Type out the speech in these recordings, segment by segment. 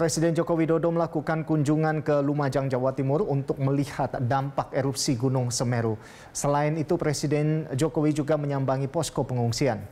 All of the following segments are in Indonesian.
Presiden Joko Widodo melakukan kunjungan ke Lumajang, Jawa Timur untuk melihat dampak erupsi Gunung Semeru. Selain itu, Presiden Jokowi juga menyambangi posko pengungsian.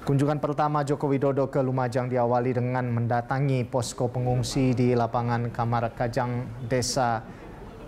Kunjungan pertama Joko Widodo ke Lumajang diawali dengan mendatangi posko pengungsi di lapangan Kamar Kajang, Desa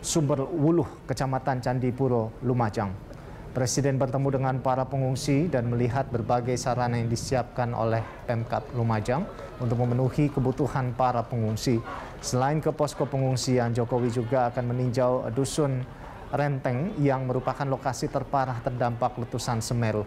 Sumberwuluh, Kecamatan Candipuro, Lumajang. Presiden bertemu dengan para pengungsi dan melihat berbagai sarana yang disiapkan oleh Pemkap Lumajang untuk memenuhi kebutuhan para pengungsi. Selain ke posko pengungsian, Jokowi juga akan meninjau dusun Renteng yang merupakan lokasi terparah terdampak letusan Semeru.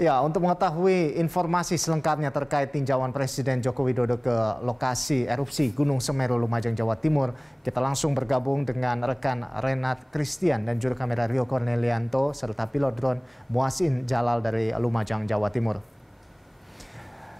Ya, untuk mengetahui informasi selengkapnya terkait tinjauan Presiden Joko Widodo ke lokasi erupsi Gunung Semeru Lumajang, Jawa Timur, kita langsung bergabung dengan rekan Renat Christian dan juru kamera Rio Cornelianto serta pilot drone Muasin Jalal dari Lumajang, Jawa Timur.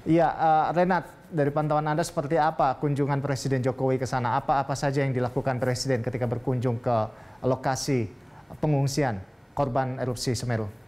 Ya, uh, Renat, dari pantauan Anda seperti apa kunjungan Presiden Jokowi ke sana? Apa-apa saja yang dilakukan Presiden ketika berkunjung ke lokasi pengungsian korban erupsi Semeru?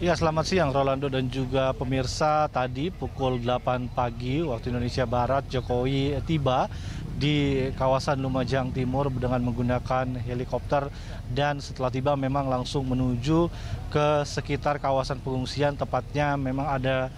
Ya, selamat siang Rolando dan juga pemirsa. Tadi pukul 8 pagi waktu Indonesia Barat, Jokowi tiba di kawasan Lumajang Timur dengan menggunakan helikopter dan setelah tiba memang langsung menuju ke sekitar kawasan pengungsian tepatnya memang ada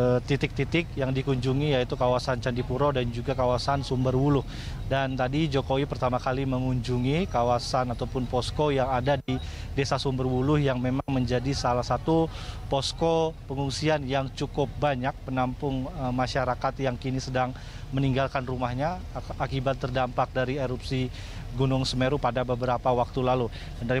titik-titik yang dikunjungi yaitu kawasan Candipuro dan juga kawasan Sumberwuluh. Dan tadi Jokowi pertama kali mengunjungi kawasan ataupun posko yang ada di Desa Sumberwuluh yang memang menjadi salah satu posko pengungsian yang cukup banyak penampung eh, masyarakat yang kini sedang meninggalkan rumahnya akibat terdampak dari erupsi Gunung Semeru pada beberapa waktu lalu. Dan dari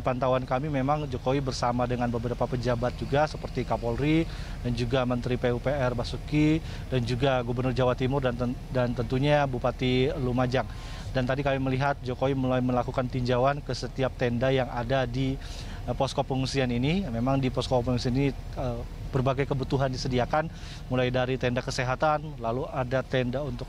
pantauan kami memang Jokowi bersama dengan beberapa pejabat juga seperti Kapolri dan juga Menteri PUPR Basuki dan juga Gubernur Jawa Timur dan dan tentunya Bupati Lumajang. Dan tadi kami melihat Jokowi mulai melakukan tinjauan ke setiap tenda yang ada di uh, posko pengungsian ini. Memang di posko pengungsian ini uh, berbagai kebutuhan disediakan mulai dari tenda kesehatan, lalu ada tenda untuk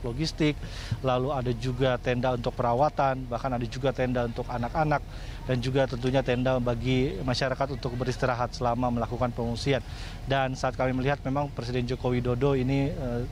logistik, lalu ada juga tenda untuk perawatan, bahkan ada juga tenda untuk anak-anak dan juga tentunya tenda bagi masyarakat untuk beristirahat selama melakukan pengungsian. Dan saat kami melihat memang Presiden Joko Widodo ini uh,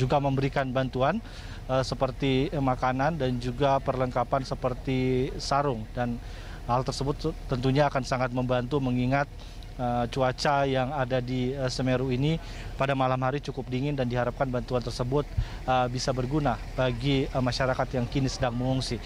juga memberikan bantuan uh, seperti makanan dan juga perlengkapan seperti sarung dan hal tersebut tentunya akan sangat membantu mengingat uh, cuaca yang ada di uh, Semeru ini pada malam hari cukup dingin dan diharapkan bantuan tersebut uh, bisa berguna bagi masyarakat yang kini sedang mengungsi.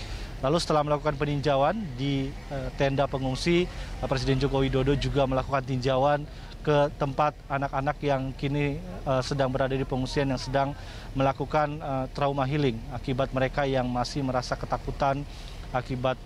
Lalu setelah melakukan peninjauan di tenda pengungsi, Presiden Joko Widodo juga melakukan tinjauan ke tempat anak-anak yang kini sedang berada di pengungsian yang sedang melakukan trauma healing akibat mereka yang masih merasa ketakutan akibat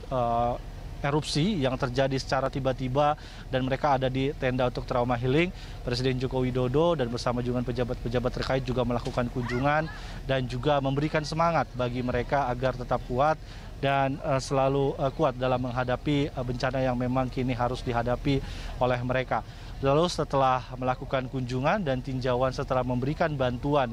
erupsi yang terjadi secara tiba-tiba dan mereka ada di tenda untuk trauma healing. Presiden Joko Widodo dan bersama juga pejabat-pejabat terkait juga melakukan kunjungan dan juga memberikan semangat bagi mereka agar tetap kuat dan uh, selalu uh, kuat dalam menghadapi uh, bencana yang memang kini harus dihadapi oleh mereka. Lalu setelah melakukan kunjungan dan tinjauan setelah memberikan bantuan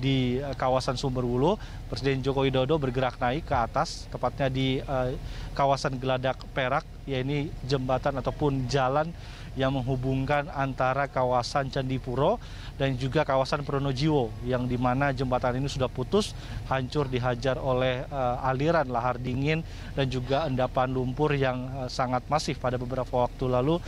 di eh, kawasan Sumberwulu, Presiden Joko Widodo bergerak naik ke atas, tepatnya di uh, kawasan Geladak Perak, yaitu jembatan ataupun jalan yang menghubungkan antara kawasan Candipuro dan juga kawasan Pronojiwo yang di mana jembatan ini sudah putus, hancur dihajar oleh uh, aliran lahar dingin dan juga endapan lumpur yang uh, sangat masif pada beberapa waktu lalu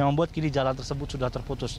yang membuat kini jalan tersebut sudah terputus.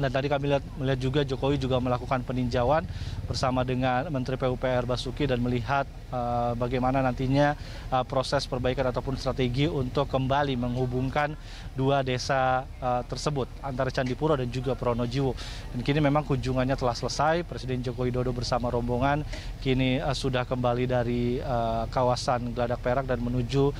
Dan tadi kami lihat, melihat juga Jokowi juga melakukan peninjauan bersama dengan Menteri PUPR Basuki dan melihat uh, bagaimana nantinya uh, proses perbaikan ataupun strategi untuk kembali menghubungkan dua desa uh, tersebut antara Candipuro dan juga Pronojiwo. Dan kini memang kunjungannya telah selesai. Presiden Joko Widodo bersama rombongan kini uh, sudah kembali dari uh, kawasan Geladak Perak dan menuju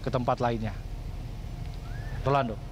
ke tempat lainnya. Rolando.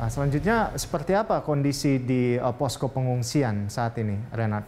Uh, selanjutnya, seperti apa kondisi di uh, posko pengungsian saat ini, Renat?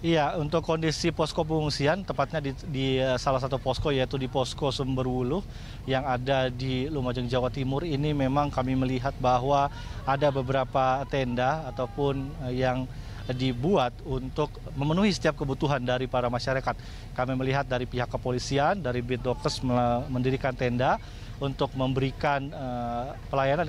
Iya, untuk kondisi posko pengungsian, tepatnya di, di salah satu posko yaitu di posko Sumberwuluh yang ada di Lumajang, Jawa Timur ini memang kami melihat bahwa ada beberapa tenda ataupun yang dibuat untuk memenuhi setiap kebutuhan dari para masyarakat. Kami melihat dari pihak kepolisian, dari Bitdokes mendirikan tenda untuk memberikan uh, pelayanan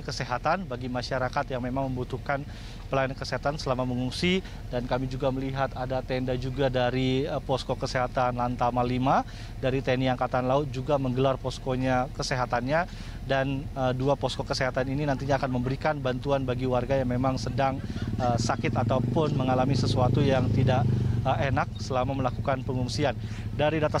kesehatan bagi masyarakat yang memang membutuhkan pelayanan kesehatan selama mengungsi. Dan kami juga melihat ada tenda juga dari uh, posko kesehatan Lantama 5 dari TNI Angkatan Laut juga menggelar poskonya kesehatannya. Dan uh, dua posko kesehatan ini nantinya akan memberikan bantuan bagi warga yang memang sedang uh, sakit ataupun mengalami sesuatu yang tidak enak selama melakukan pengungsian. Dari data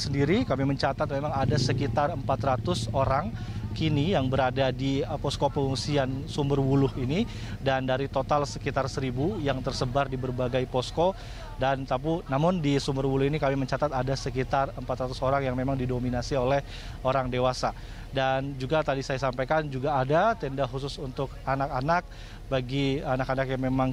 sendiri kami mencatat memang ada sekitar 400 orang kini yang berada di uh, posko pengungsian Sumber Wuluh ini dan dari total sekitar 1000 yang tersebar di berbagai posko dan tapi namun di Sumber Wuluh ini kami mencatat ada sekitar 400 orang yang memang didominasi oleh orang dewasa. Dan juga tadi saya sampaikan juga ada tenda khusus untuk anak-anak bagi anak-anak yang memang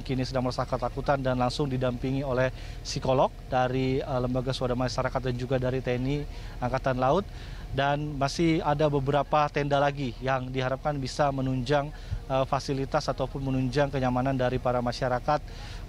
kini sedang merasa ketakutan dan langsung didampingi oleh psikolog dari uh, lembaga swadaya masyarakat dan juga dari TNI Angkatan Laut dan masih ada beberapa tenda lagi yang diharapkan bisa menunjang uh, fasilitas ataupun menunjang kenyamanan dari para masyarakat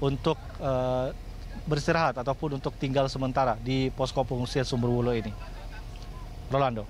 untuk uh, beristirahat ataupun untuk tinggal sementara di posko pengungsian Sumberwulu ini. Rolando.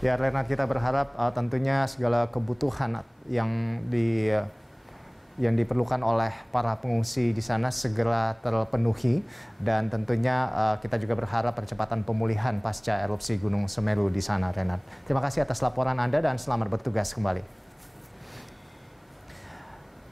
Ya, Renat kita berharap uh, tentunya segala kebutuhan yang di yang diperlukan oleh para pengungsi di sana segera terpenuhi dan tentunya uh, kita juga berharap percepatan pemulihan pasca erupsi Gunung Semeru di sana, Renat. Terima kasih atas laporan Anda dan selamat bertugas kembali.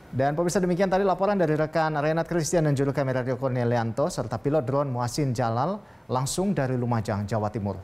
Dan pemirsa demikian tadi laporan dari rekan Renat Christian dan juru kamera Rio Cornelianto serta pilot drone Muasin Jalal langsung dari Lumajang, Jawa Timur.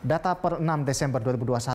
Data per 6 Desember 2021